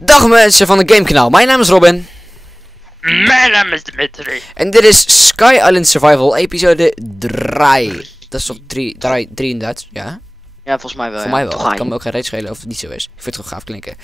Dag mensen van het Gamekanaal, mijn naam is Robin. Mijn naam is Dimitri. En dit is Sky Island Survival, episode 3. Dat is toch 3 in Duits? Ja? Ja, volgens mij wel. Voor ja. mij wel. Het kan me ook geen reet schelen of het niet zo is. Ik vind het gewoon gaaf klinken.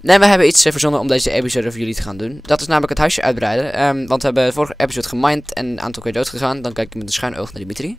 Nee, we hebben iets eh, verzonnen om deze episode voor jullie te gaan doen. Dat is namelijk het huisje uitbreiden. Ehm, want we hebben de vorige episode gemined en een aantal keer dood gegaan. Dan kijk ik met een schuin oog naar Dimitri.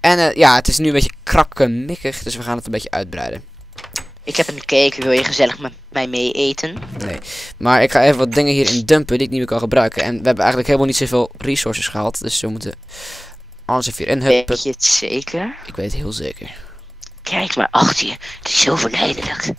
En eh, ja, het is nu een beetje krakkemikkig, dus we gaan het een beetje uitbreiden. Ik heb een cake. Wil je gezellig met mij mee eten? Nee. Maar ik ga even wat dingen hierin dumpen die ik niet meer kan gebruiken. En we hebben eigenlijk helemaal niet zoveel resources gehaald. Dus we moeten alles even weer inhuppen. Weet je het zeker? Ik weet het heel zeker. Kijk maar achter je. Het is zo verleidelijk.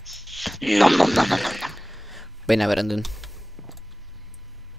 Nom nom nom nom nom. Ben je nou weer aan het doen?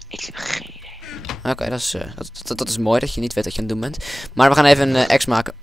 Ik heb geen idee. Oké, dat, is, eh, dat, dat, dat is mooi dat je niet weet wat je aan het doen bent. Maar we gaan even een eh, X maken.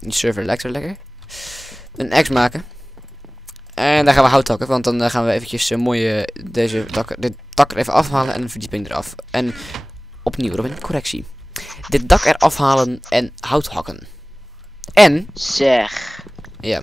Die server lijkt er lekker. Een X maken. En daar gaan we hout hakken, want dan eh, gaan we eventjes eh, mooie deze dak, dit dak er even afhalen en een verdieping eraf. En opnieuw, Robin, correctie. Dit dak eraf halen en hout hakken. En, Zeg, ja,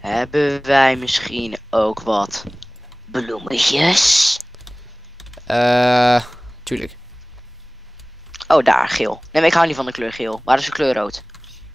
hebben wij misschien ook wat bloemetjes? eh, tuurlijk. Oh, daar, geel. Nee, maar ik hou niet van de kleur geel. Waar is de kleur rood?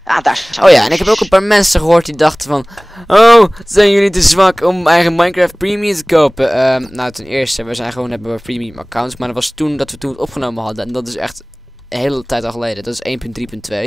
Ah, daar Oh ja, en ik heb ook een paar mensen gehoord die dachten van... Oh, zijn jullie te zwak om eigen Minecraft Premium te kopen? Ehm, nou, ten eerste, we zijn gewoon hebben we premium accounts. Maar dat was toen dat we toen het opgenomen hadden. En dat is echt een hele tijd al geleden. Dat is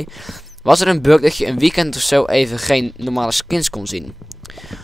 1.3.2. Was er een bug dat je een weekend of zo even geen normale skins kon zien.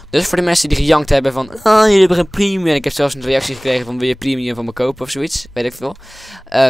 Dus voor de mensen die gejankt hebben van... Ah, jullie hebben geen premium. En ik heb zelfs een reactie gekregen van... Wil je premium van me kopen of zoiets? Weet ik veel. Eh,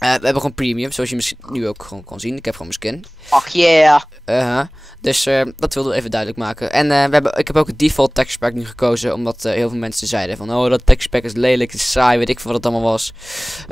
we hebben gewoon premium, zoals je misschien nu ook gewoon kan zien. Ik heb gewoon mijn skin. Fuck yeah. Uh Dus eh, dat wilden we even duidelijk maken. En eh, we hebben, ik heb ook het default texture pack nu gekozen. Omdat eh, heel veel mensen zeiden van... Oh, dat texture pack is lelijk, is saai, weet ik veel wat het allemaal was.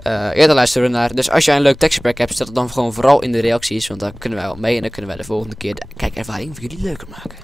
Eh ja, daar luisteren we naar. Dus als jij een leuk texture pack hebt, zet het dan gewoon vooral in de reacties. Want daar kunnen wij wel mee. En dan kunnen wij de volgende keer de kijkervaring voor jullie leuker maken.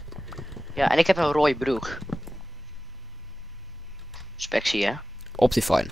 Ja, en ik heb een rode broek. Spexy, hè? Optifine.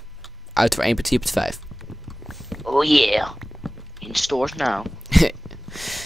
Uit voor 1.4.5. Oh yeah. In stores nou.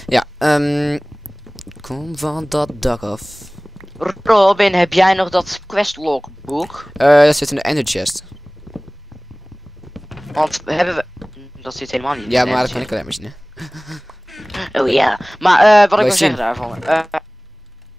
Ja, ehm... Kom van dat dak af. Robin, heb jij nog dat questlogboek? Eh, dat zit in de ender chest. Want hebben we... Dat zit helemaal niet in Ja, maar dat kan ik alleen maar zien, hè. Oh ja. Maar eh, wat ik Wil zeggen daarvan. eh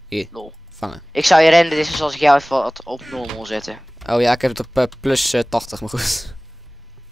Hier. lol. Vangen. Ik zou je rennen, dit is als ik jou even wat op normal zetten. Oh ja, ik heb het op eh, plus eh, 80, maar goed.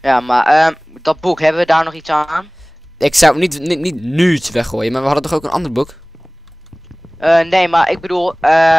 Ja, maar ehm, dat boek, hebben we daar nog iets aan? Ik zou niet, niet, niet nu iets weggooien, maar we hadden toch ook een ander boek? Eh, nee, maar ik bedoel, eh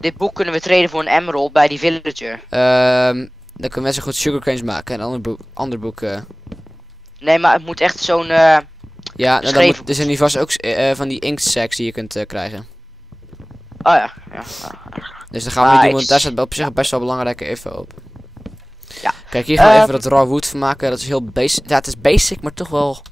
dit boek kunnen we treden voor een emerald bij die villager. Ehm, dan kunnen mensen goed sugarcanes maken. En een ander boek, ander boek eh, Nee, maar het moet echt zo'n, eh, ja, nou, dan moet, er zijn hier vast ook van die ink sacks die je kunt krijgen. oh ja. ja. Dus dan gaan we Ah, niet doen, want daar staat op zich best wel belangrijke info op. Ja. Kijk, hier gaan we Ehm. even dat raw wood van maken. Dat is heel basic. Ja, het is basic, maar toch wel...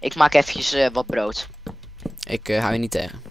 Ik maak eventjes eh, wat brood. Ik eh, hou je niet tegen.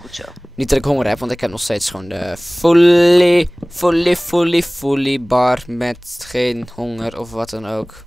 Goed zo. Niet dat ik honger heb, want ik heb nog steeds gewoon de fully, fully, fully, fully bar met geen honger of wat dan ook.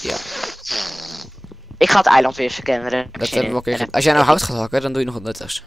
Ja, Ik ga het eiland weer scannen. daar heb ik dat zin hebben we ook in. even. En, Als jij nou hout gaat hakken, dan doe je nog wat nuttigs.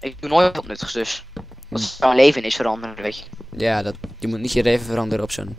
Ik doe nooit wat nuttigs dus. Dat mijn leven is veranderen, weet je. Ja, dat, je moet niet je leven veranderen op zo'n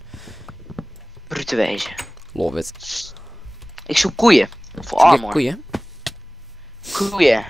Brute wezen. love it. Ik zoek koeien. Voor armor. koeien? Koeien.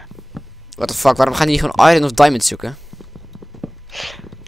What the fuck, waarom gaan die gewoon iron of diamond zoeken?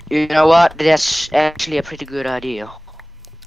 You know what? That's actually a pretty good idea.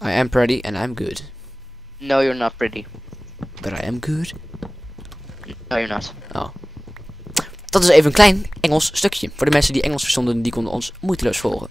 I am pretty and I'm good. No, you're not pretty. But I am good. No, you're not. Dat is even een klein Engels stukje. Voor de mensen die Engels verstonden, die konden ons moeiteloos volgen.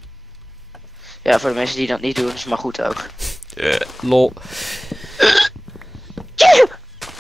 Ja, voor de mensen die dat niet doen, is maar goed ook. Lol.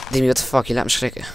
Demi, what the fuck, je laat me schrikken.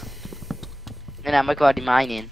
Nee, nou, maar ik wou die mine in.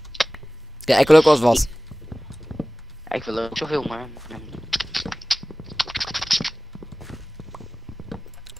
Ja, ik wil ook wel eens wat. Ja, ik wil ook zoveel, maar...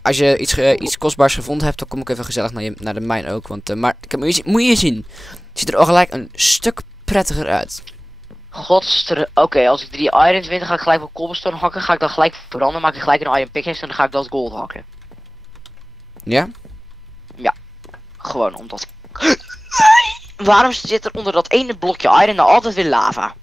Als je iets, iets kostbaars gevonden hebt, dan kom ik even gezellig naar, je, naar de mijn ook. Want, eh, maar ik heb, moet, je, moet je zien. Het ziet er al gelijk een stuk prettiger uit. Godster... Oké, als ik drie irons win, dan ga ik gelijk wat cobblestone hakken. Ga ik dan gelijk veranderen, maak ik gelijk een iron pickaxe en dan ga ik dat gold hakken. Ja? Gewoon omdat... waarom zit er onder dat ene blokje iron nou altijd weer lava?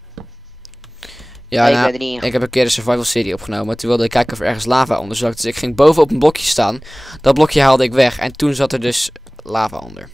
Ja, Nee, ik nou, ben er niet in. ik heb een keer een survival serie opgenomen. Toen wilde ik kijken of er ergens lava onder zat. Dus ik ging boven op een blokje staan. Dat blokje haalde ik weg. En toen zat er dus lava onder.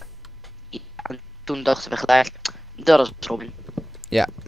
Toen dachten we gelijk, dat is Robin.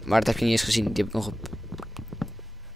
Maar dat heb je niet eens gezien. Die heb ik nog op.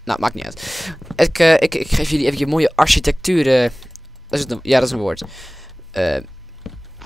Nou, maakt niet uit. Ik, eh, ik, ik geef jullie even je mooie architectuur. eh, dat is het, een- ja, dat is een woord. Eh,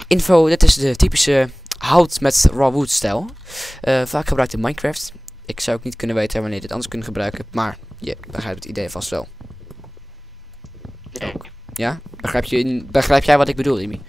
info, dit is de typische hout met raw wood stijl. Vaak gebruikt in Minecraft. Ik zou ook niet kunnen weten wanneer dit anders kunt gebruiken. Maar je begrijpt het idee vast wel. Ja? Begrijp, je, begrijp jij wat ik bedoel, Imi?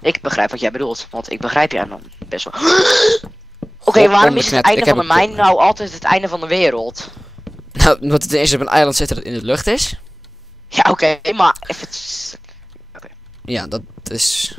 Ik begrijp wat jij bedoelt, want ik begrijp jij dan best wel. Oké, waarom is het einde van de mijn nou altijd het einde van de wereld? Nou, omdat het eerst op een eiland zit dat in de lucht is. Ja, oké, maar even... s- Ja, dat is...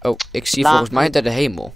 Oh, ik zie volgens mij daar de hemel.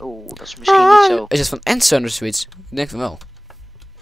Oeh, dat is misschien niet zo. Is het van Endzone of zoiets? Ik denk van wel.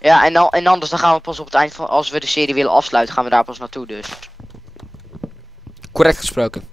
Ja, en, dan, en anders dan gaan we pas op het eind van... Als we de serie willen afsluiten, gaan we daar pas naartoe dus. Correct gesproken.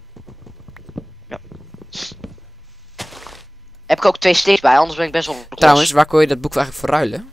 Heb ik ook twee sticks bij, anders ben ik best wel... los. Trouwens, waar kon je dat boek eigenlijk voor ruilen?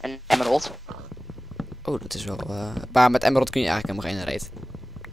En emerald. Oh, dat is wel... eh Maar met Emerald kun je eigenlijk helemaal geen reet.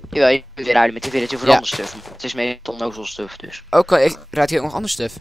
Jawel, je kunt weer ruilen met die villager voor Ja. ander stuff. Het is meestal nozel stuff dus. Oké, ik ruit hier ook nog ander stuff.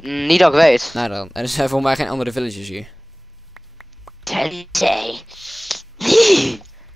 Mm, niet dat ik weet. Nou dan, er zijn voor mij geen andere villages hier. Tenzij.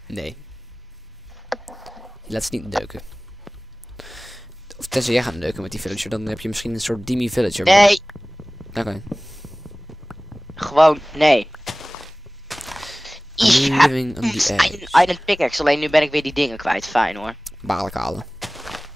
Nee. Laat ze niet neuken. Of tenzij jij gaat neuken met die villager, dan heb je misschien een soort Demi villager. Nee, Oké. gewoon nee. Ik heb iron pickaxe, alleen nu ben ik weer die dingen kwijt. Fijn hoor. Baarlijk halen.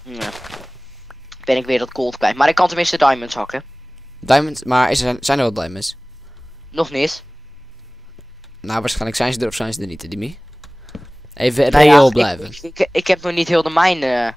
Ja. Ben ik weer dat gold kwijt. Maar ik kan tenminste diamonds hakken. Diamonds, maar is er, zijn er wel diamonds? Nog niet. Nou, waarschijnlijk zijn ze er of zijn ze er niet, Dimi. Even Nou ja, reëel blijven. Ik, ik, ik heb nog niet heel de mijn. eh,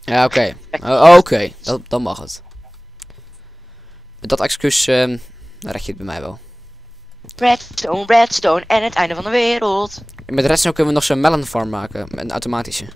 Ja, oké. Oh, oké, dat dan mag het. Met dat excuus, dan red je het bij mij wel. redstone, redstone en het einde van de wereld. Met Redstone kunnen we nog zo'n melon farm maken, met een automatische. Ja,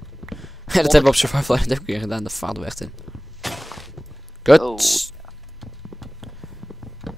dat hebben we op Survival Island ook weer gedaan, dat faalden we echt in. Goed. Oh.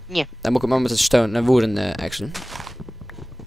Ja. Dan moet ik het maar met een stone, een wooden eh axe doen.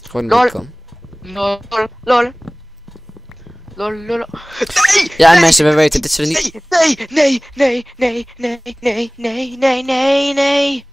Gewoon Lol. kan. Lol, lol. Lol, lol. Nee! Ja, nee, mensen, we weten, dit zullen niet... Nee, nee, nee, nee, nee, nee, nee, nee, nee, nee.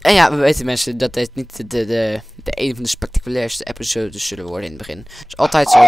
En ja, we weten mensen dat dit niet de, de, de, de een van de spectaculairste episodes zullen worden in het begin. Het is altijd zo.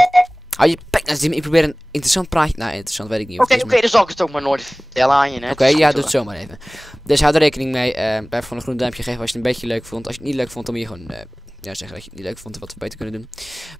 Hou je nou, Dim, ik probeer een interessant praatje... Nou, interessant weet ik niet. of Oké, oké, is, dan zal ik het ook maar nooit vertellen aan je, maar- Oké, ja, doe het zo maar even. Dus houd er rekening mee. eh blijf gewoon een groen duimpje geven als je het een beetje leuk vond. Als je het niet leuk vond, dan moet je gewoon eh, ja, zeggen dat je het niet leuk vond en wat we beter kunnen doen.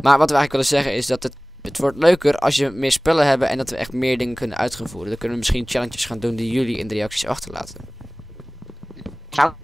Maar wat we eigenlijk willen zeggen is dat het, het wordt leuker als je meer spellen hebben en dat we echt meer dingen kunnen uitgevoeren. Dan kunnen we misschien challenges gaan doen die jullie in de reacties achterlaten.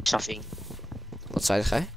Something. Wat zei jij?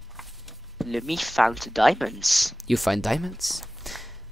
Lummy found diamonds. You find diamonds?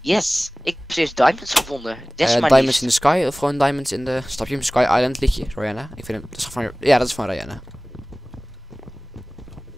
Yes, ik heb precies diamonds gevonden. My diamonds in the Sky of gewoon Diamonds in de Stap je hem Sky Island liedje, Rihanna. Ik vind hem, dat is van, ja, dat is van Rihanna.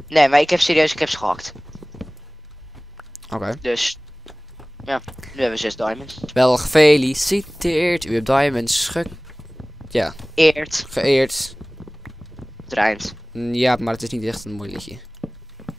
Nee, maar ik heb serieus, ik heb ze gehakt. Oké. Dus, ja, nu hebben we zes diamonds. Wel gefeliciteerd, u hebt Diamonds ge Eerd, geëerd. het rijmt. Mm, Ja, maar het is niet echt een mooi liedje.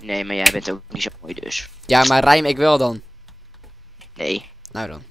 Nee, maar jij bent ook niet zo mooi dus. Ja, maar rijm ik wel dan. Nee, Nou dan.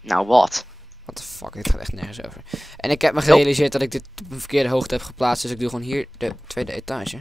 nou wat? What the fuck, dit gaat echt nergens over. En ik heb me gerealiseerd dat ik dit op een verkeerde hoogte heb geplaatst, dus ik doe gewoon hier de tweede etage.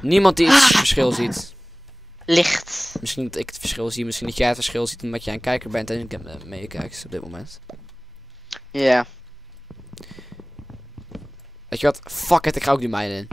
Niemand die iets verschil ziet. Licht. Misschien dat ik het verschil zie, misschien dat jij het verschil ziet omdat jij een kijker bent en ik heb meekijkt op dit moment. Ja. Weet je wat? Fuck it, ik ga ook die mijne in.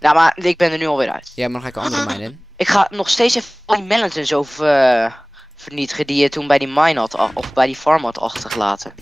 Nou, maar ik ben er nu alweer uit. Ja, maar dan ga ik een andere mijne in. Ik ga nog steeds even al die melons en zo ver- vernietigen die je toen bij die mine had, of bij die farm had achtergelaten.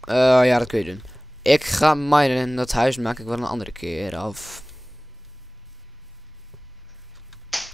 Eh, ja, dat kun je doen. Ik ga minen en dat huis maak ik wel een andere keer af.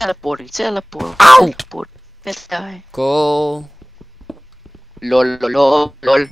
Teleporting, teleport, Auw! teleport. Let's die. Cool. Lol, lol, lol, lol.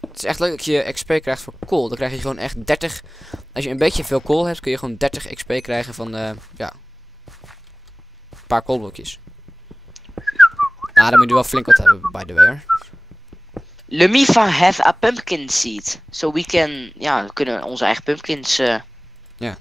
Het is echt leuk dat je XP krijgt voor kool. Dan krijg je gewoon echt 30. Als je een beetje veel kool hebt, kun je gewoon 30 XP krijgen van, eh, ja. Een paar koolblokjes. Nou, dan moet je wel flink wat hebben, by the way. hoor. Let me fa- have a pumpkin seed. So we can, ja, we kunnen onze eigen pumpkins eh, Ja.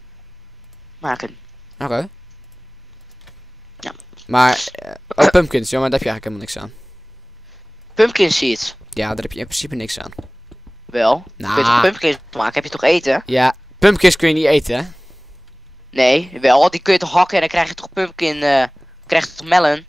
maken. Oké. Ja. Maar, eh, oh, pumpkins, maar daar heb je eigenlijk helemaal niks aan. Pumpkin seeds. Ja, daar heb je in principe niks aan. Wel. Nou. Toch pumpkins maken? Heb je toch eten? Ja, pumpkins kun je niet eten, hè? Nee, wel. Die kun je toch hakken en dan krijg je toch pumpkin, eh krijg je toch melon?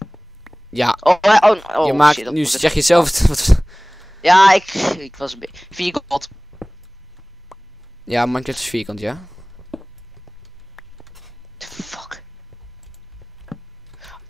Ja, Oh, eh, oh, oh je maakt, shit, nu zeg je zelf, wat- Ja, ik, ik was een beetje... Vier god. ja, Minecraft is vierkant, ja.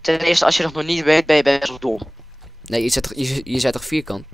Ten eerste, als je dat nog niet weet, ben je best wel dom. Nee, je zei toch, je, je zei toch vierkant?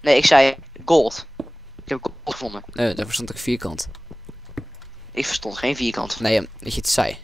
Nee, ik zei gold. Ik heb gold gevonden. Nee, daar verstond ik vierkant. Ik verstond geen vierkant. Nee, dat je het zei.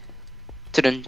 Tudun.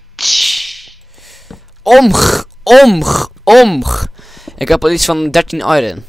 Omg, omg, omg. Ik heb al iets van 13 iron.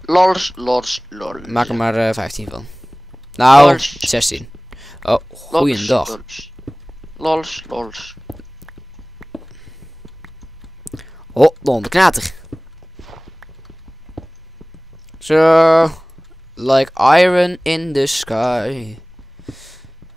Lols, lols, lols. Maak er maar eh, 15 van. Nou, Lols. 16. Oh, goeiedag. Lols, lols. lols. Oh, dan de knater. Zo. Like iron in the sky.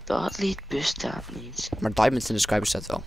Dat lied bestaat niet. Maar diamonds in the sky bestaat wel.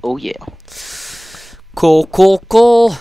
Oh yeah. Cool, cool, cool.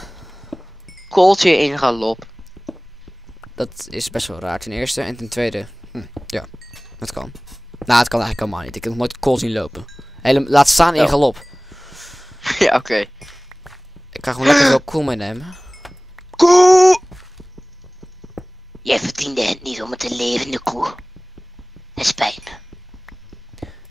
Kooltje in galop. Dat is best wel raar ten eerste. En ten tweede, hm, ja, dat kan. Nou, het kan eigenlijk helemaal niet. Ik heb nog nooit kool zien lopen. Hele, laat staan in Oh. galop. ja, oké. Ik ga gewoon lekker veel kool meenemen. Koe! Jij verdiende het niet om het een levende koe. Het spijt me.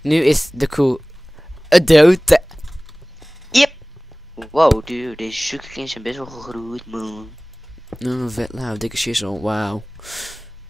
Nu is de koe een dood. Wow, dude, deze suikerkins zijn best wel gegroeid, man. Oh, vet lauw, dikke shizzle, wauw.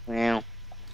Wow.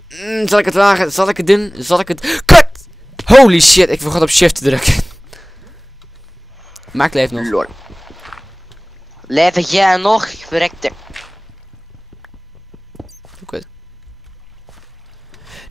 Mm, zal ik het wagen? Zal ik het doen? Zal ik het... Kut! Holy shit, ik vergat op shift te drukken. Maar ik leef nog. Lol. Leef jij nog? Verrekte.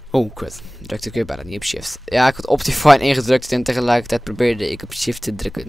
Oh, kut. Drukte ik weer bijna niet op shift. Ja, ik had Optifine ingedrukt en tegelijkertijd probeerde ik op shift te drukken.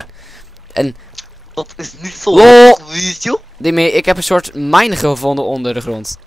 Dat is niet zo. Lol. Weet je? Daarmee, ik heb een soort mine gevonden onder de grond.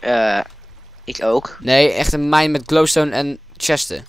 Eh, ik ook. Nee, echt een mine met glowstone en chesten.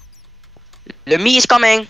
Lemmy is coming.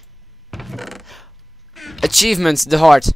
Achievement, the heart.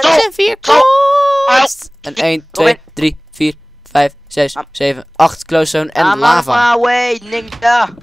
Diamonds en vier. En 1, 2, Robin. 3, 4, 5, 6, Am- 7, 8 glowstone en I'm lava. my way, nigga.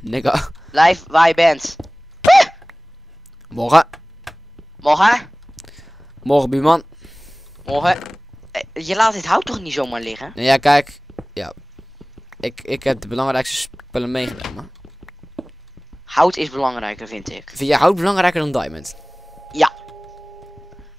Nigga. Blijf waar je bent. Morgen. Morgen? Morgen, buurman. Morgen? Eh, Je laat dit hout toch niet zomaar liggen? Nou ja, kijk. Ja. Ik, ik heb de belangrijkste spullen meegenomen. Hout is belangrijker, vind ik. Vind jij hout belangrijker dan diamond?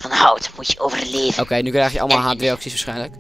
Van hout moet je overleven. Oké, nu krijg je allemaal H2-acties waarschijnlijk.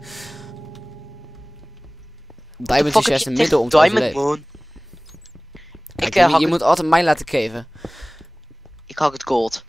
Diamond is juist een middel om te Diamond overleven. Moon. Kijk, Ik, je, eh, moet- je het- moet altijd mij laten geven. Ik hak het gold.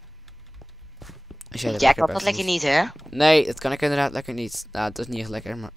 Als jij Jij kan dat lekker niet, hè? Nee, dat kan ik inderdaad lekker niet. Nou, dat is niet echt lekker, maar...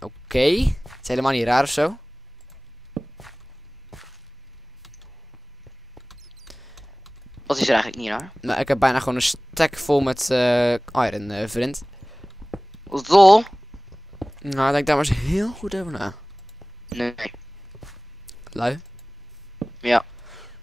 Oké. Het is helemaal niet raar of zo. Wat is er eigenlijk niet raar? Maar ik heb bijna gewoon een stack vol met eh, iron, eh, vriend. Lol? Nou, denk daar maar eens heel goed over na. Nee. Lui. Ja.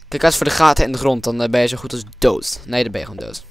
Kijk uit voor de gaten in de grond, dan eh, ben je zo goed als dood. Nee, dan ben je gewoon dood.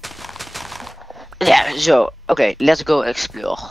Ja, zo. Oké, let's go explore.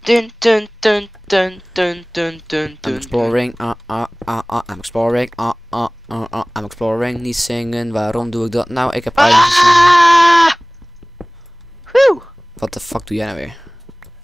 Dun dun dun dun dun dun dun I'm dun. exploring, ah, ah, ah, ah, I'm exploring, ah, ah, ah, ah, I'm exploring. Niet zingen, waarom doe ik dat? Nou, ik heb. Ah! Wat de fuck doe jij nou weer?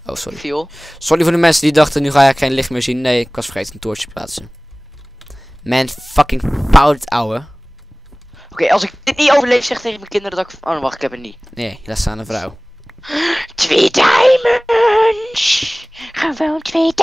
Oh, sorry. Viel. Sorry voor de mensen die dachten, nu ga ik geen licht meer zien. Nee, ik was vergeten een toortje plaatsen. Man, fucking fout, ouwe. Oké, als ik dit niet overleef, zeg tegen mijn kinderen dat ik... Oh, wacht, ik heb het niet. Nee, laat staan een vrouw. Twee diamonds! Gewoon twee!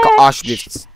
Kan alsjeblieft.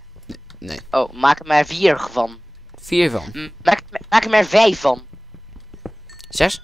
Oh, maak er maar vier van. Vier van. M- Maak, maak er maar vijf van. Zes?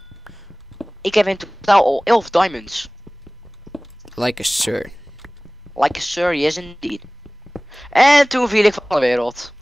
Ik heb in totaal al elf diamonds. Like a sir. Like a sir, yes indeed. En toen viel ik van de wereld.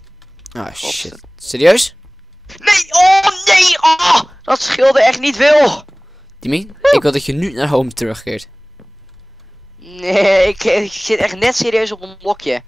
Ah, shit. Serieus? Nee, oh nee, oh! Dat scheelde echt niet veel. Dimi, ik wil dat je nu naar home terugkeert. Nee, ik, ik zit echt net serieus op een blokje.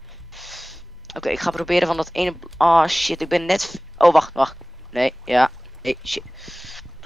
Oké, ik ga proberen van dat ene... Ah, shit, ik ben net... Oh, wacht, wacht. Nee, ja. Nee, shit.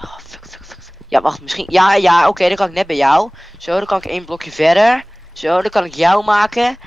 Oh, fuck, fuck, fuck. Ja, wacht, misschien... Ja, ja, oké, dan kan ik net bij jou. Zo, dan kan ik één blokje verder. Zo, dan kan ik jou maken.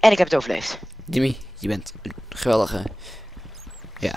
En ik heb het overleefd. Dimi, je bent een geweldige.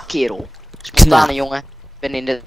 Kerel. Spontane jongen. Ik ben in de...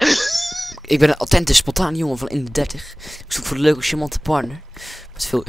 Ik ben een attente, spontane jongen van in de 30. Ik zoek voor een leuke, charmante partner. Met veel.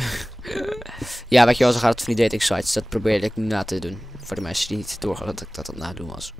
ja, weet je wel, zo gaat het van die dating sites. Dat probeerde ik nu na te doen. Voor de mensen die niet doorgaan dat ik dat aan het nadoen was.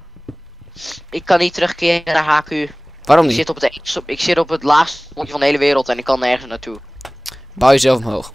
Ik kan niet terugkeren naar HQ. Waarom Ik niet? zit op het, e- ik zit op het laagste blokje van de hele wereld en ik kan nergens naartoe. Bouw jezelf omhoog.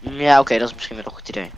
Ja, oké, dat is misschien wel een goed idee.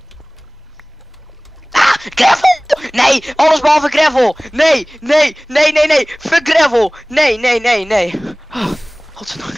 Ah, gravel! Nee, alles behalve gravel! Nee, nee, nee, nee, nee! Fuck gravel! Nee, nee, nee, nee! Oh, godverdomme.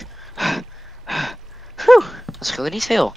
Oeh, dat scheelde niet veel.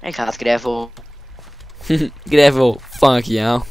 Ik ga het gravel. Gravel, fuck jou.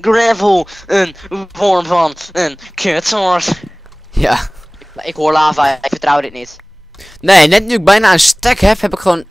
Gravel, een vorm van een kutsoort. Ja. Ik hoor lava, ik vertrouw dit niet. Nee, net nu ik bijna een stack heb, heb ik gewoon.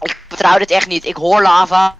Ik vertrouw dit echt niet. Ik hoor lava.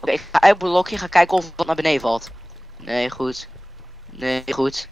Oké, ik ga uit blokje, ga kijken of wat naar beneden valt. Nee, goed. Nee, goed.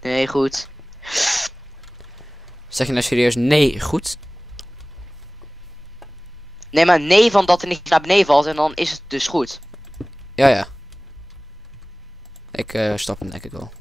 Nee, goed. Zeg je nou serieus nee, goed? Nee, maar nee van dat er niet naar beneden valt en dan is het dus goed. Ja, ja. Ik eh, stap hem denk ik wel.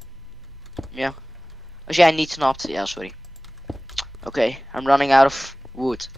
Als jij niet snapt, ja, sorry. Oké, I'm running out of wood.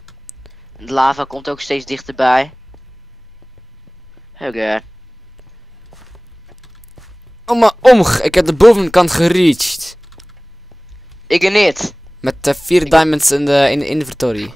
De lava komt ook steeds dichterbij. Oké. Oh, maar om, ik heb de bovenkant gereached. Ik en niet. Met eh, vier diamonds in de, in de inventory.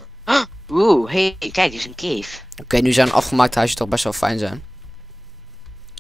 Oeh, hey, kijk, dit is een cave. Oké, nu zijn afgemaakte huisjes toch best wel fijn zijn.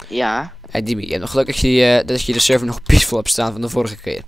Ja. Hey Dimi, je hebt nog geluk dat je, die, eh, dat je de server nog peaceful hebt staan van de vorige keer.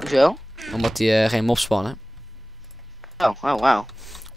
Hoezo? Omdat die eh, geen mobs spannen. Oh, oh, wauw.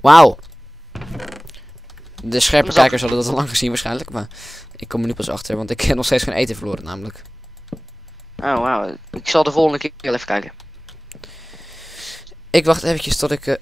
Wauw. De scherpe kijkers hadden dat al lang gezien waarschijnlijk, maar ik kom er nu pas achter, want ik heb nog steeds geen eten verloren namelijk. Oh, wauw. Ik zal de volgende keer even kijken. Ik wacht eventjes tot ik... eh,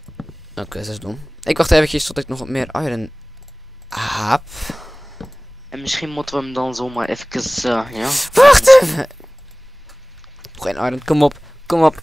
Oké, dat is dom. Ik wacht eventjes tot ik nog wat meer iron heb. En misschien moeten we hem dan zomaar even, eh, ja. Wacht even! Geen iron, kom op, kom op.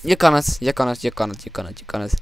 Je kan het, je kan het, je kan het, je kan het, je kan het.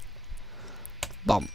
Bam.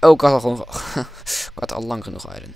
Oh, ik had al gewoon... ik had al lang genoeg iron.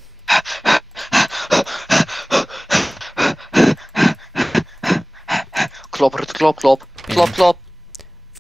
Het klop, klop. Klop, klop.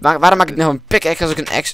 Waarom maak ik nou een pickaxe als ik een ex...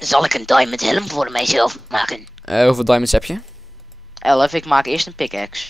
Zal ik een diamond helm voor mijzelf maken? Eh, hoeveel diamonds heb je? 11, ik maak eerst een pickaxe.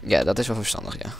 Ja, dat is wel verstandig, ja.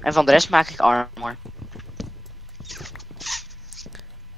En van de rest maak ik armor.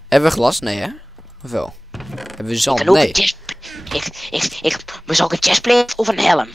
Hebben we glas? Nee, hè? Of wel? Hebben we zand? ook Nee. chest... Ik, ik, ik... Zal ik een chestplate of een helm?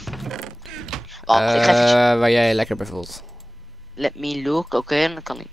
Wacht, ik ga even... Eh, waar jij lekker bij voelt. Let me look, oké, dan kan ik...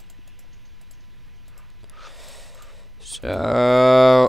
Zo.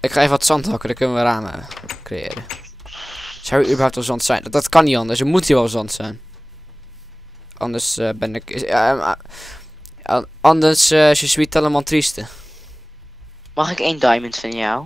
Ik ga even wat zand hakken, dan kunnen we ramen creëren. Zou er überhaupt wel zand zijn? Dat, dat kan niet anders, er moet hier wel zand zijn. Anders eh, ben ik... is- eh, an- anders uh, je suis tellement triste. Mag ik één diamond van jou?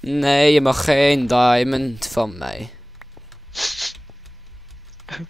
Nee, je mag geen diamond van mij.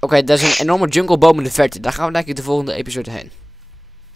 Oké, dat is een enorme jungleboom in de verte. Daar gaan we denk ik de volgende episode heen.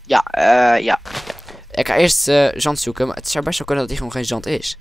Ja, eh, ja. Ik ga eerst eh, zand zoeken, maar het zou best wel kunnen dat hier gewoon geen zand is.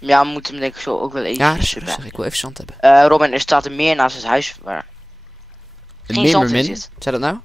Ja, we moeten hem denk ik zo ook wel even Ja, rustig, zoeken. rustig, ik wil even zand hebben. Eh, Robin, er staat een meer naast het huis waar... Een Geen zand in Mimmermin. zit. Zei dat nou?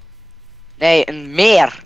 Nee, een meer.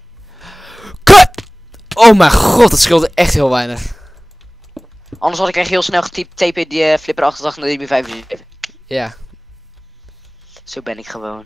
Kut! Oh mijn god, dat scheelde echt heel weinig. Anders had ik echt heel snel getypt TP die eh, flipper 88 naar DB75. Ja. Zo ben ik gewoon.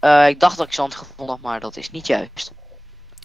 Ja, eh, ik dacht dat ik zand gevonden had, maar dat is niet juist.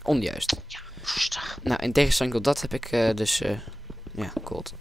Onjuist. Rustig. Nou, in tegenstelling tot dat heb ik eh, dus... eh ja, cold.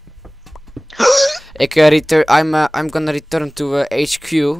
ik return... I'm, I'm gonna return to HQ.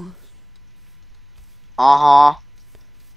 Aha.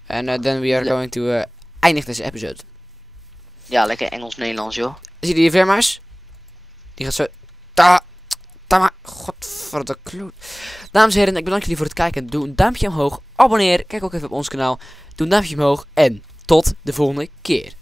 And uh, then we are Le- going to eindig deze episode. Ja, lekker Engels-Nederlands, joh. Zie je die veermuis? Die gaat zo... Ta Godverdamme. Godverdamme kloot. Dames en heren, ik bedank jullie voor het kijken. Doe een duimpje omhoog. Abonneer. Kijk ook even op ons kanaal. Doe een duimpje omhoog. En tot de volgende keer.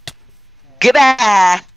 Goodbye!